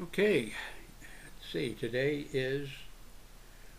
Okay, let's see, today is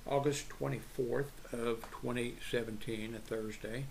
August 24th of 2017, a Thursday.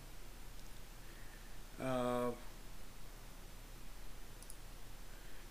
Uh,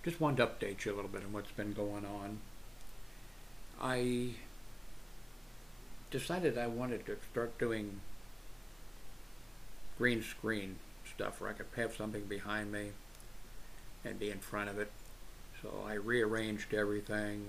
just wanted to update you a little bit on what's been going on. I decided I wanted to start doing green screen stuff where I could have something behind me and be in front of it. So I rearranged everything,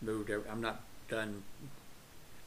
moved. Every, I'm not done.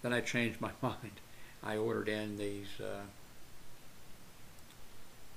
Then I changed my mind. I ordered in these, uh,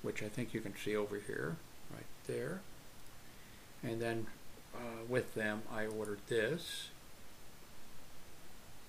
which I think you can see over here, right there. And then uh, with them, I ordered this,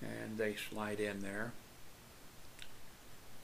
and they slide in there.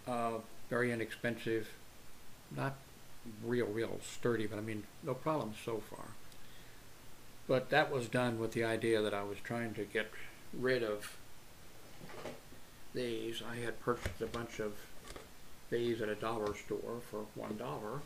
Uh, very inexpensive, not real, real sturdy, but I mean, no problems so far. But that was done with the idea that I was trying to get rid of these. I had purchased a bunch of these at a dollar store for one dollar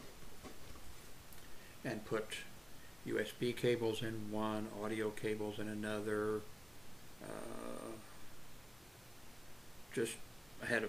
and put USB cables in one, audio cables in another. Uh, just I had a,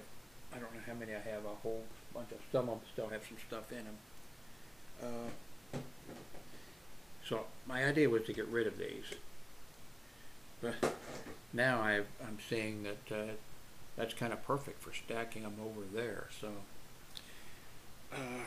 I don't know how many I have, a whole bunch of, some of them still have some stuff in them. Uh, so my idea was to get rid of these. But now i am seeing that uh, that's kind of perfect for stacking them over there. So uh,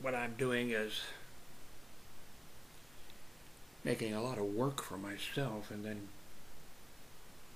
what I'm doing is making a lot of work for myself and then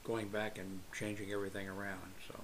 going back and changing everything around. So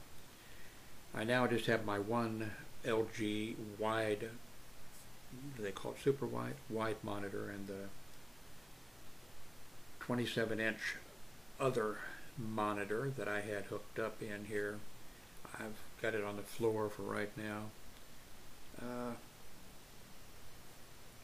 I now just have my one LG wide they call it super wide, wide monitor and the 27 inch other monitor that I had hooked up in here. I've got it on the floor for right now. Uh,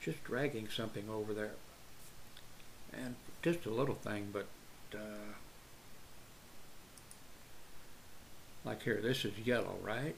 just dragging something over there. And just a little thing, but uh, like here, this is yellow, right?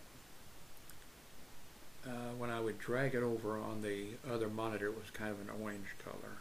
Uh, when I would drag it over on the other monitor, it was kind of an orange color.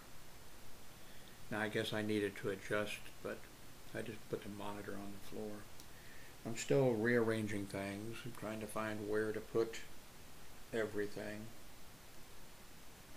Now I guess I needed to adjust, but I just put the monitor on the floor. I'm still rearranging things, I'm trying to find where to put everything.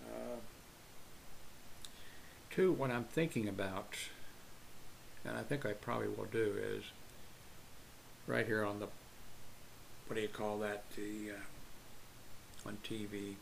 Uh, two, what I'm thinking about, and I think I probably will do, is right here on the, what do you call that, the uh, on TV.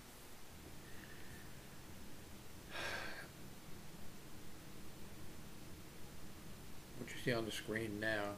What you see on the screen now,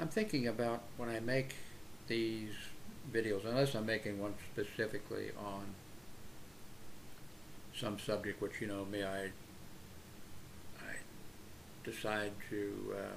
I'm thinking about when I make these videos, unless I'm making one specifically on some subject which, you know, may I, I decide to uh,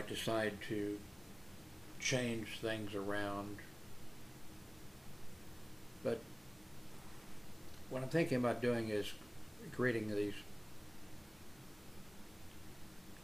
I decide to change things around. But what I'm thinking about doing is creating these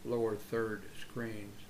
lower third screens.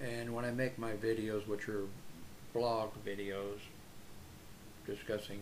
And when I make my videos, which are blog videos discussing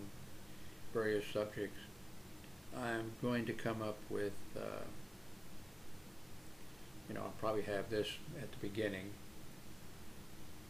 various subjects, I'm going to come up with uh, you know, I'll probably have this at the beginning.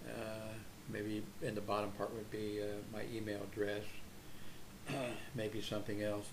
Uh, maybe in the bottom part would be uh, my email address, maybe something else.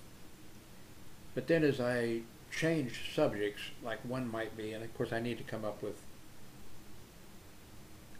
But then as I change subjects, like one might be, and of course I need to come up with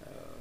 uh,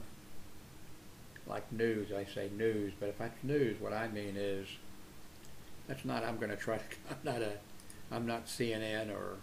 like news, I say news, but if it's news, what I mean is, that's not, I'm going to try to, I'm not a, I'm not CNN or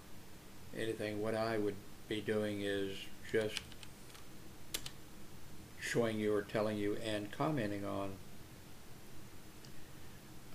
anything. What I would be doing is just showing you or telling you and commenting on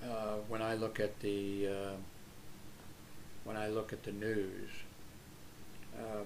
uh, when I look at the uh, when I look at the news uh,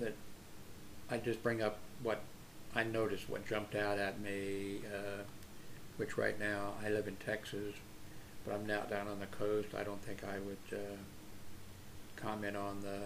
that I just bring up what I noticed what jumped out at me uh, which right now I live in Texas but I'm now down on the coast. I don't think I would uh, comment on the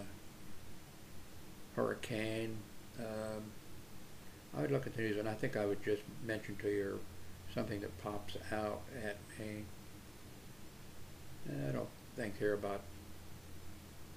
hurricane. Um, I would look at the news, and I think I would just mention to you something that pops out at me. I don't think here about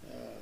uh,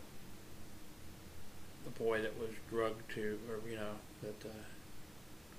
the boy that was drugged to, or you know, that uh,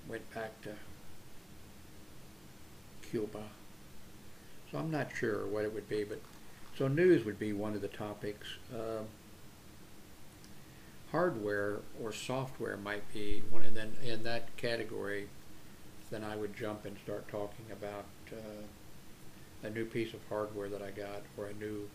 went back to Cuba. So I'm not sure what it would be, but so news would be one of the topics. Um, hardware or software might be one, and then in that category, then I would jump and start talking about uh, a new piece of hardware that I got or a new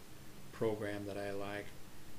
program that I like.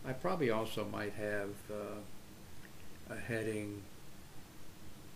I probably also might have uh, a heading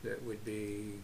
that would be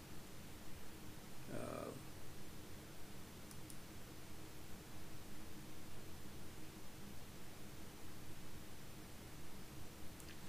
uh,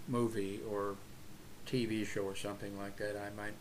movie or TV show or something like that, I might.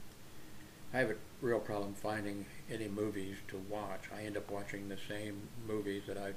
I have a real problem finding any movies to watch. I end up watching the same movies that I've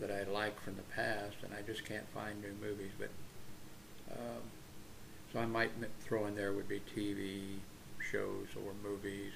that I like from the past, and I just can't find new movies. But um, so I might throw in there would be TV shows or movies.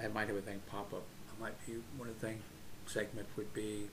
I might have a thing pop up. I might be one of the things segments would be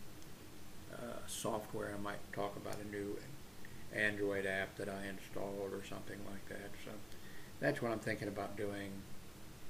uh, software. I might talk about a new Android app that I installed or something like that. So that's what I'm thinking about doing,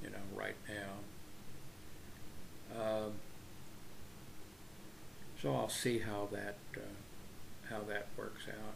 you know, right now. Um, so I'll see how that uh, how that works out.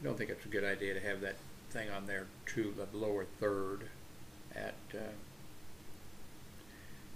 I don't think it's a good idea to have that thing on there to the lower third. At uh,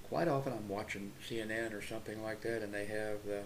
quite often, I'm watching CNN or something like that, and they have the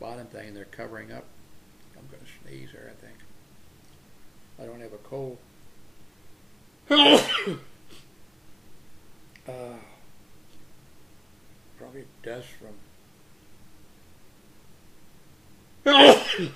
bottom thing they're covering up. I'm going to sneeze here, I think. I don't have a cold. uh, probably dust from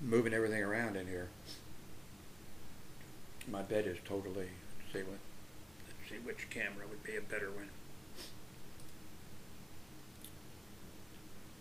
moving everything around in here. My bed is totally. Let's see what. Let's see which camera would be a better one.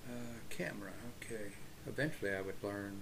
Uh, camera, okay. Eventually I would learn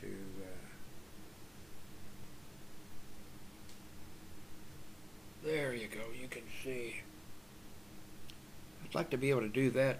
to uh, There you go, you can see. I'd like to be able to do that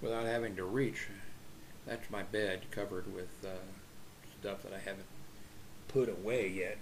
without having to reach. That's my bed covered with uh, stuff that I haven't put away yet.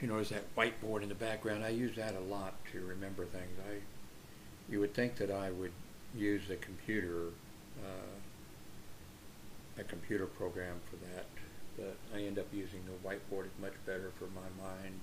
You notice that whiteboard in the background. I use that a lot to remember things. I, you would think that I would use a computer, uh, a computer program for that, but I end up using the whiteboard. It's much better for my mind,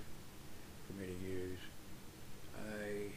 for me to use. I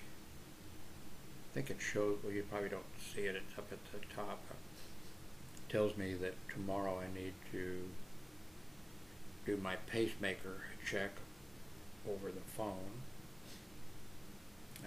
think it shows. Well, you probably don't see it. It's up at the top. It tells me that tomorrow I need to do my pacemaker check over the phone.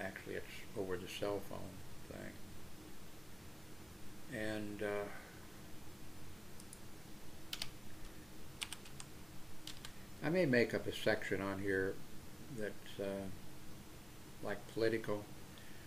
Actually, it's over the cell phone thing. And uh, I may make up a section on here that's uh, like political,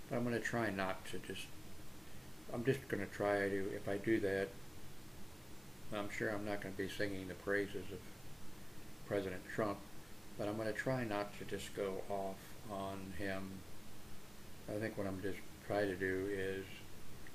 but I'm going to try not to just. I'm just going to try to. If I do that, I'm sure I'm not going to be singing the praises of President Trump but I'm going to try not to just go off on him. I think what I'm just trying to do is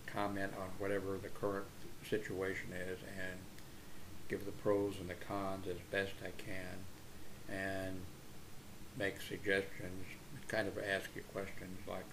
comment on whatever the current situation is and give the pros and the cons as best I can and make suggestions, kind of ask you questions like,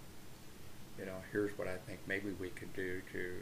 you know, here's what I think maybe we could do to,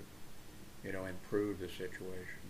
you know, improve the situation.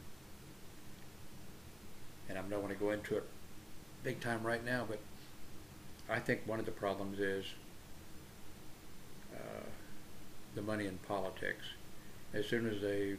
And I'm not going to go into it big time right now, but I think one of the problems is uh, the money in politics. As soon as a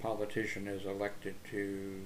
politician is elected to,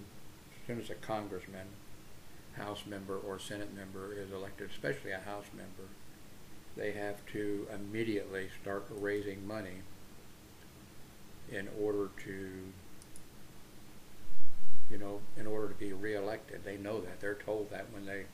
as soon as a congressman, House member, or Senate member is elected, especially a House member, they have to immediately start raising money in order to you know, in order to be reelected. They know that. They're told that when they,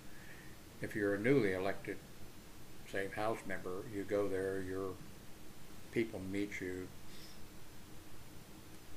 if you're a newly elected say, House member, you go there, your people meet you,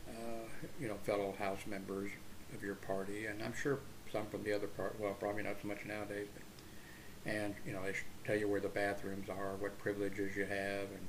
uh, you know, fellow House members of your party, and I'm sure some from the other part, well, probably not so much nowadays, but, and, you know, they tell you where the bathrooms are, what privileges you have, and,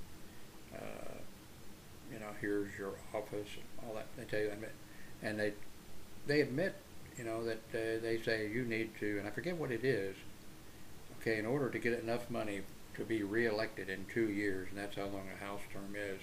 uh, you know, here's your office, and all that, they tell you, and they, they admit, you know, that, uh, they say you need to, and I forget what it is, okay, in order to get enough money to be reelected in two years, and that's how long a House term is,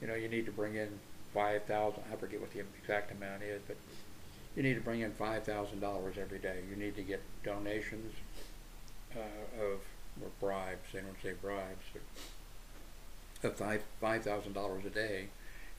you know, you need to bring in five thousand, I forget what the exact amount is, but you need to bring in five thousand dollars every day. You need to get donations, uh, of, or bribes, they don't say bribes, but of five, five thousand dollars a day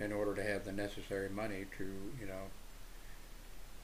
in order to have the necessary money to, you know.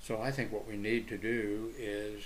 So I think what we need to do is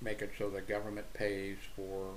make it so the government pays for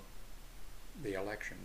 the election.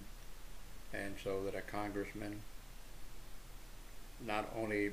And so that a congressman, not only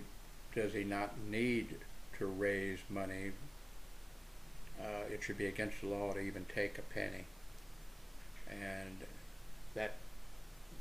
does he not need to raise money, uh, it should be against the law to even take a penny. And that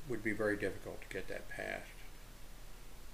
would be very difficult to get that passed.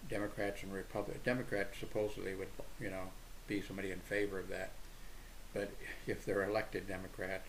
Democrats and Republicans, Democrats supposedly would, you know, be somebody in favor of that. But if they're elected Democrats,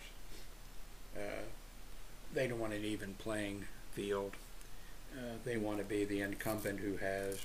uh, they don't want an even playing field. Uh, they want to be the incumbent who has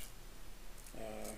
uh,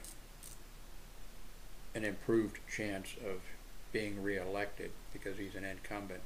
an improved chance of being reelected because he's an incumbent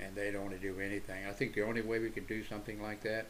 and they don't want to do anything. I think the only way we could do something like that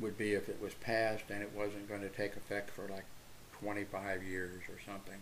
would be if it was passed and it wasn't going to take effect for like 25 years or something.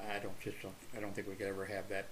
I don't just don't, I don't think we could ever have that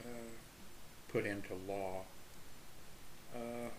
uh, put into law. Uh,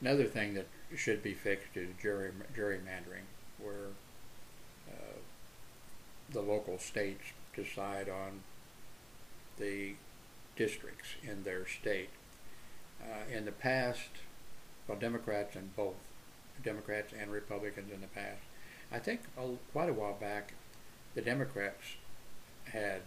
another thing that should be fixed is gerrymandering, where uh, the local states decide on the districts in their state. Uh, in the past, well, Democrats and both, Democrats and Republicans in the past, I think quite a while back, the Democrats had,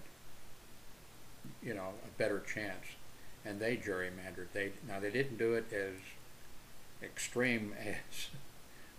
you know, a better chance, and they gerrymandered. They now they didn't do it as extreme as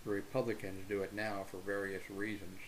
the Republicans do it now for various reasons,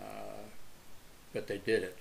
uh, but they did it,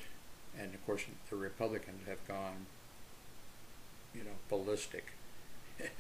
and of course the Republicans have gone, you know, ballistic,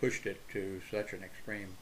pushed it to such an extreme.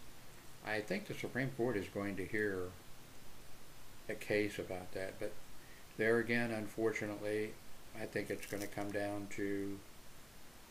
I think the Supreme Court is going to hear a case about that, but there again, unfortunately, I think it's going to come down to,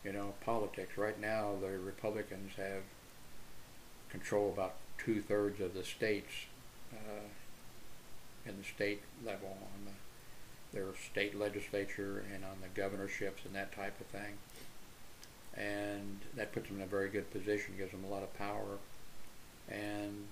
you know, politics. Right now, the Republicans have control about two thirds of the states uh, in the state level on the, their state legislature and on the governorships and that type of thing. And that puts them in a very good position, gives them a lot of power. And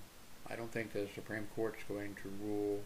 I don't think the Supreme Court's going to rule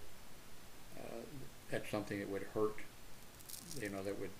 uh, that's something that would hurt, you know, that would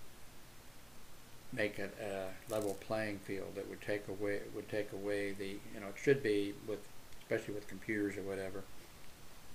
make it a level playing field that would take away would take away the you know it should be with especially with computers or whatever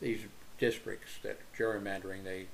these districts that gerrymandering they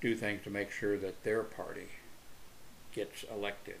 do things to make sure that their party gets elected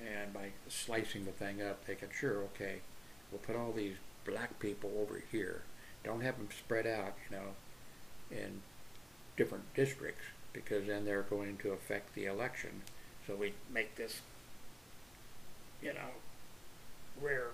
and by slicing the thing up they can sure okay we'll put all these black people over here don't have them spread out you know in different districts because then they're going to affect the election. So we make this, you know, rare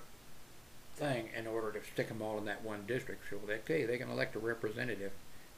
thing in order to stick them all in that one district. So okay, they can elect a representative,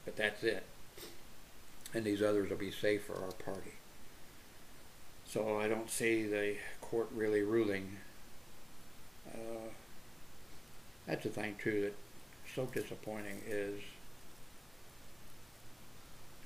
but that's it. And these others will be safe for our party. So I don't see the court really ruling. Uh, that's the thing too that's so disappointing is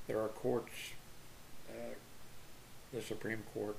there are courts, uh, the Supreme Court,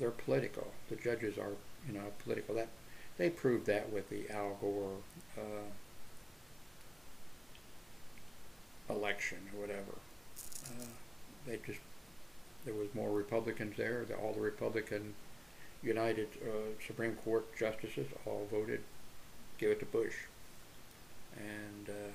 they're political. The judges are, you know, political. That they proved that with the Al Gore uh, election or whatever. Uh, they just there was more Republicans there. The, all the Republican United uh, Supreme Court justices all voted give it to Bush, and uh,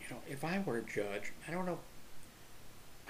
you know, if I were a judge, I don't know.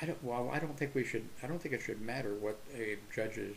I don't. Well, I don't think we should. I don't think it should matter what a judge's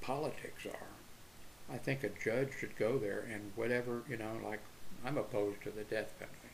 politics are. I think a judge should go there and whatever you know, like I'm opposed to the death penalty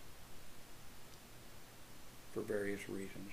for various reasons.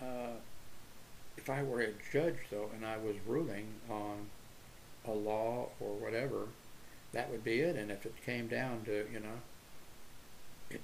Uh, if I were a judge, though, and I was ruling on a law or whatever, that would be it. And if it came down to, you know, it,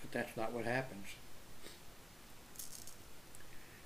but that's not what happens.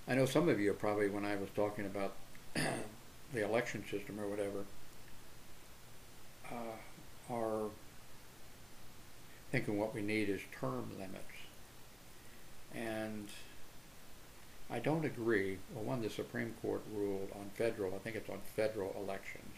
I know some of you probably, when I was talking about the election system or whatever, uh, are thinking what we need is term limits. And I don't agree. Well, one, the Supreme Court ruled on federal, I think it's on federal elections,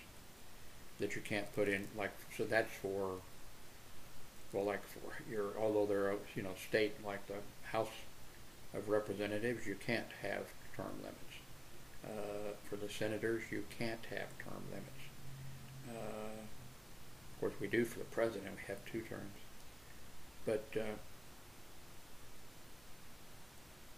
that you can't put in, like, so that's for, well, like for your, although there are, you know, state, like the House of Representatives, you can't have term limits. Uh, for the senators, you can't have term limits. Uh, of course, we do for the president, we have two terms. But uh,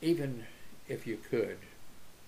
even if you could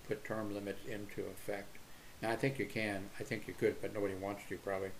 put term limits into effect, now I think you can, I think you could, but nobody wants to probably.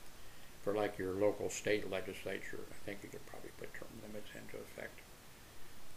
For like your local state legislature, I think you could probably put term limits into effect.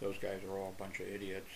Those guys are all a bunch of idiots.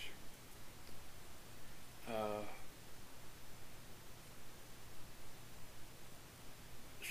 Uh,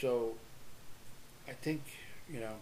so I think, you know,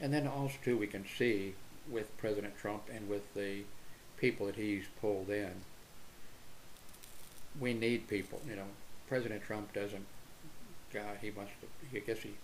and then also too, we can see with President Trump and with the people that he's pulled in, we need people, you know. President Trump doesn't, God, he to, I guess he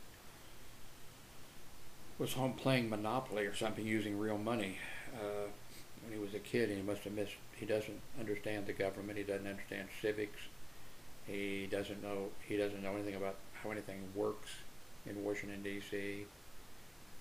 was home playing Monopoly or something using real money uh, when he was a kid and he must have missed, he doesn't understand the government, he doesn't understand civics, he doesn't know, he doesn't know anything about how anything works in Washington D.C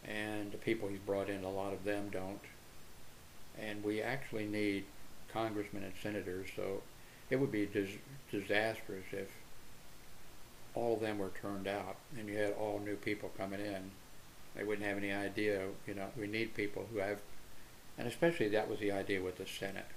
and the people he's brought in, a lot of them don't. And we actually need congressmen and senators, so it would be dis- disastrous if all of them were turned out and you had all new people coming in. They wouldn't have any idea, you know, we need people who have, and especially that was the idea with the Senate,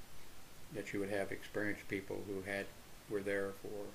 that you would have experienced people who had, were there for,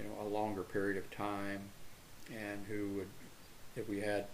you know, a longer period of time and who would, if we had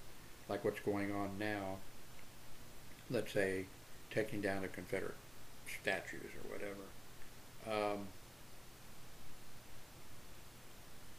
like what's going on now, let's say taking down the Confederate statues or whatever, um,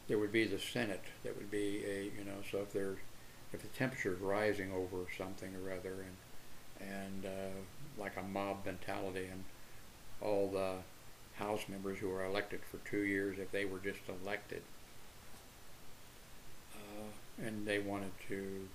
there would be the Senate that would be a, you know, so if there's, if the temperature is rising over something or other and, and uh, like a mob mentality and all the House members who are elected for two years, if they were just elected, uh, and they wanted to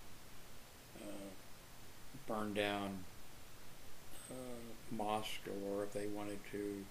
burn down uh, mosque or if they wanted to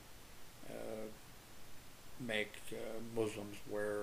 uh, make uh, Muslims wear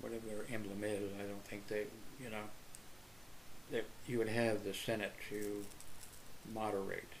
whatever their emblem is. I don't think they, you know, that you would have the Senate to moderate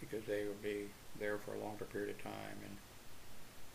because they would be there for a longer period of time and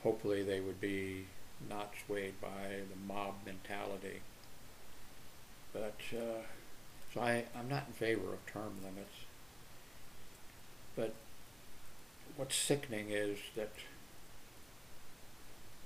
hopefully they would be not swayed by the mob mentality. But uh, so I, I'm not in favor of term limits. But what's sickening is that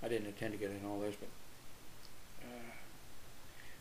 I didn't intend to get in all this, but uh,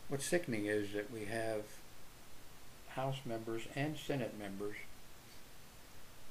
what's sickening is that we have House members and Senate members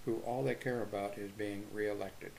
who all they care about is being reelected.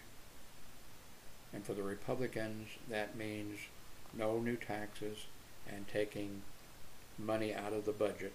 And for the Republicans, that means no new taxes and taking money out of the budget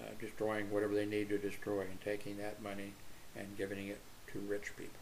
uh, destroying whatever they need to destroy and taking that money and giving it to rich people.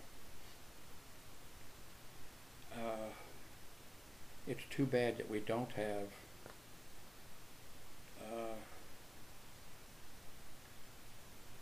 Uh, it's too bad that we don't have uh,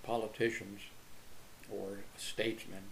politicians or statesmen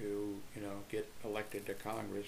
who, you know, get elected to Congress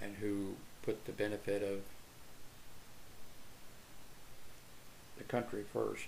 and who put the benefit of the country first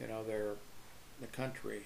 you know, they're the country.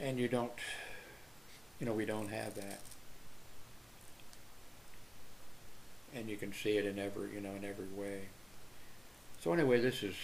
And you don't, you know, we don't have that. and you can see it in every, you know, in every way. So anyway, this is,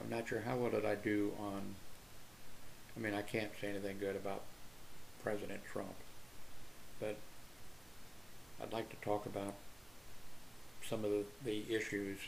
I'm not sure how well did I do on, I mean, I can't say anything good about President Trump, but I'd like to talk about some of the, the issues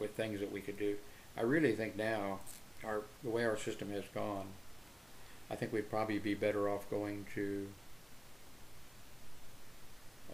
with things that we could do. I really think now, our, the way our system has gone, I think we'd probably be better off going to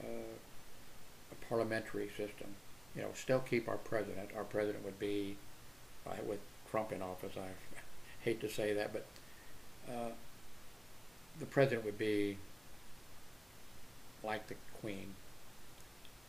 uh, a parliamentary system. You know, still keep our president. Our president would be, uh, with Trump in office, I hate to say that, but uh, the president would be like the queen.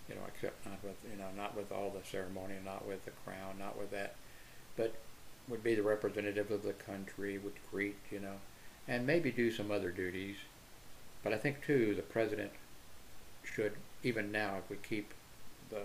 You know, except not with, you know, not with all the ceremony, not with the crown, not with that, but would be the representative of the country, would greet, you know, and maybe do some other duties. But I think too, the president should, even now, if we keep the,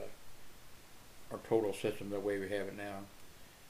our total system the way we have it now,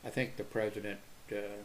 I think the president, uh,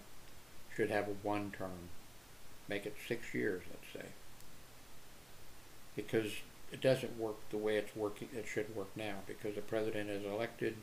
should have a one term, make it six years, let's say. Because it doesn't work the way it's working, it should work now, because the president is elected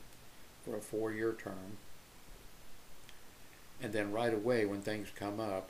for a four-year term. And then right away, when things come up,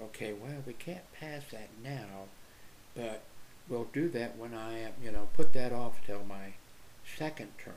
okay, well, we can't pass that now, but we'll do that when I am, you know, put that off till my second term.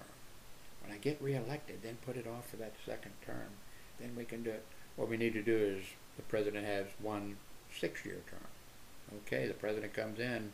When I get reelected, then put it off for that second term. Then we can do it. What we need to do is the president has one six-year term. Okay, the president comes in,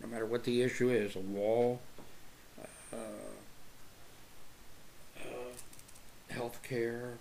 no matter what the issue is, a wall, uh, uh, health care,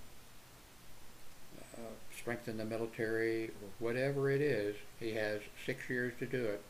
uh, strengthen the military, or whatever it is, he has six years to do it.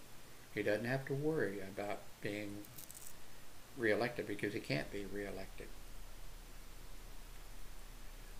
He doesn't have to worry about being reelected because he can't be reelected.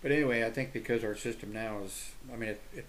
But anyway, I think because our system now is, I mean, it, it,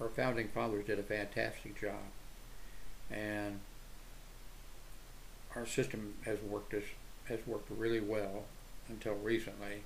our founding fathers did a fantastic job. And our system has worked as, has worked really well until recently,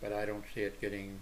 but I don't see it getting,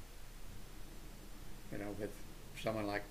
you know, with someone like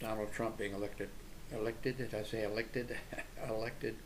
Donald Trump being elected, elected, did I say elected? elected.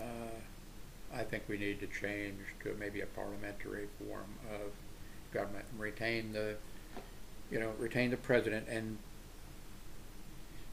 Uh, I think we need to change to maybe a parliamentary form of government and retain the, you know, retain the president and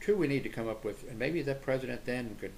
two, we need to come up with, and maybe the president then could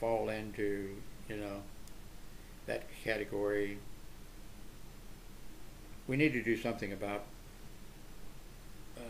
fall into, you know, that category. We need to do something about uh,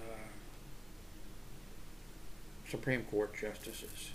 Supreme Court justices.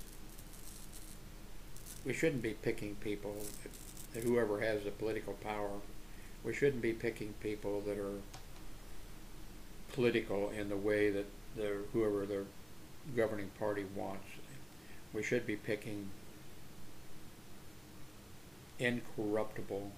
We shouldn't be picking people, that, whoever has the political power, we shouldn't be picking people that are political in the way that the whoever the governing party wants. We should be picking incorruptible,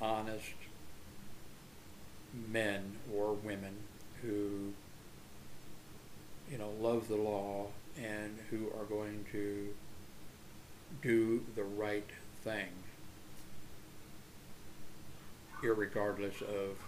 honest men or women who, you know, love the law and who are going to do the right thing, irregardless of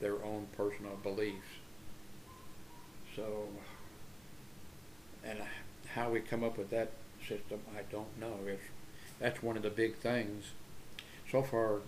their own personal beliefs. So, and how we come up with that system, I don't know. If that's one of the big things. So far,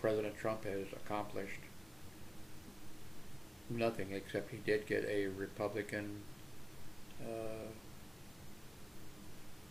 President Trump has accomplished nothing except he did get a Republican uh,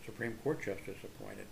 Supreme Court justice appointed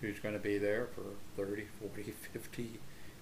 who's going to be there for 30, 40, 50,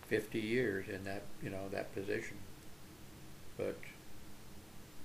50 years in that, you know, that position. But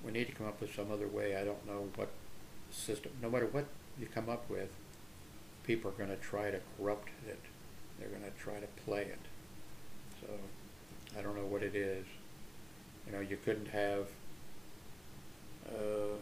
we need to come up with some other way. I don't know what system, no matter what you come up with, people are going to try to corrupt it. They're going to try to play it. So I don't know what it is. You know, you couldn't have uh,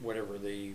whatever the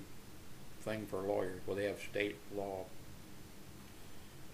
thing for lawyers. Well, they have state law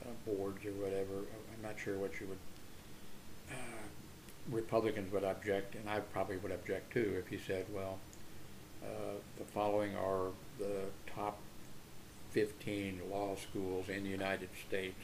uh, boards or whatever. I'm not sure what you would. Uh, Republicans would object, and I probably would object too if you said, well, the following are the top 15 law schools in the United States.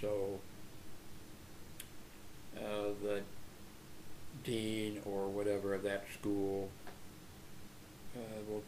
So uh, the dean or whatever of that school uh, we'll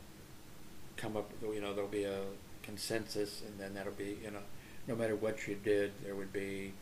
come up, you know, there'll be a consensus and then that'll be, you know, no matter what you did, there would be,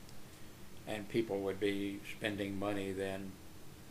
and people would be spending money then,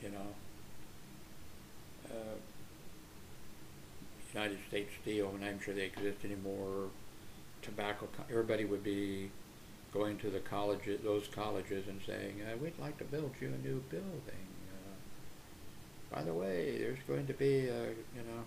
you know. Uh, United States Steel, and I'm sure they exist anymore, tobacco, co- everybody would be going to the colleges, those colleges and saying, uh, we'd like to build you a new building. Uh, by the way, there's going to be, a, you know,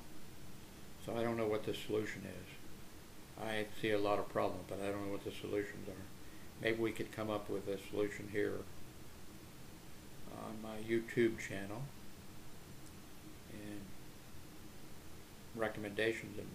so I don't know what the solution is. I see a lot of problems, but I don't know what the solutions are. Maybe we could come up with a solution here on my YouTube channel and recommendations and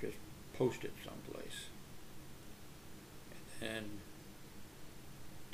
just post it someplace. And then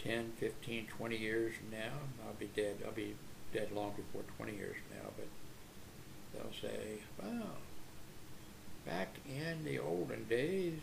10, 15, 20 years from now, I'll be dead. I'll be dead long before 20 years from now, but they'll say, wow, back in the olden days,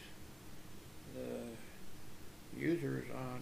the users on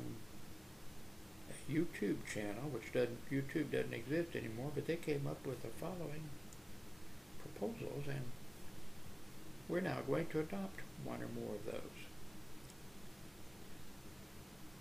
a YouTube channel, which doesn't, YouTube doesn't exist anymore, but they came up with the following proposals and we're now going to adopt one or more of those.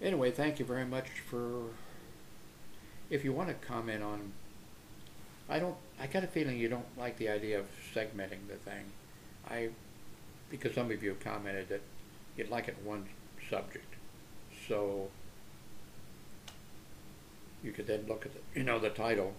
Anyway, thank you very much for, if you want to comment on, I don't, I got a feeling you don't like the idea of segmenting the thing. I, because some of you have commented that you'd like it one subject. So you could then look at the, you know, the title,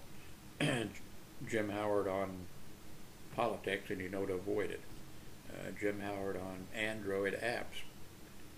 and Jim Howard on politics, and you know to avoid it. Uh, Jim Howard on Android apps.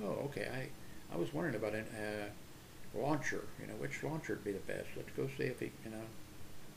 Oh, okay. I, I was wondering about a uh, launcher. You know, which launcher would be the best? Let's go see if he, you know.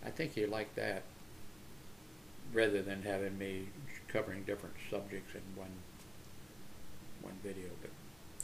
I think he liked that rather than having me covering different subjects in one one video. But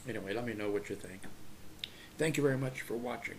anyway, let me know what you think. Thank you very much for watching.